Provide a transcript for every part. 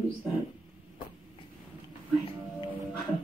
Who's that? What?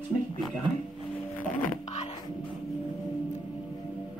it's me, big guy.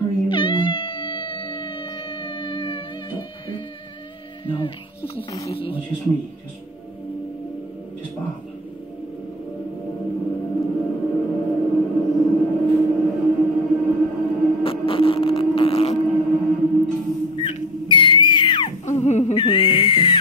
Oh, Are you? Doctor? No. Well, oh, just me. Just, just Bob.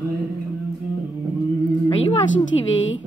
Are you watching TV?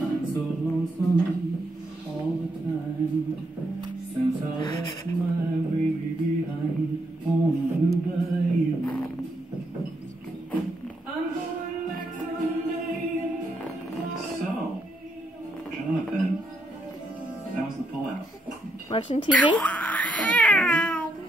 I'm so lonesome all the time since I left my baby behind on Blue Bayou. I'm going back someday. So, Jonathan, that was the pullout. Watching TV?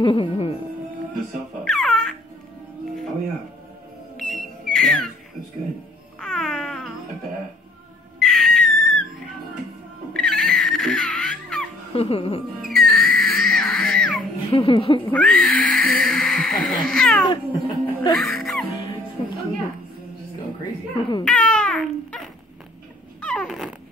The sofa. Oh. Yeah, good. I bet. She's going crazy.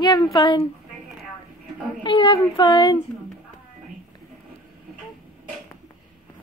You having fun? Are you having fun?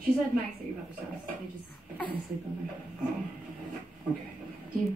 She said Mike's at your brother's house. They just want to sleep over. Oh, okay. Do you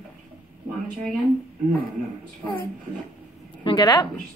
want to try again? No, no, it's fine. Wanna get up? Just-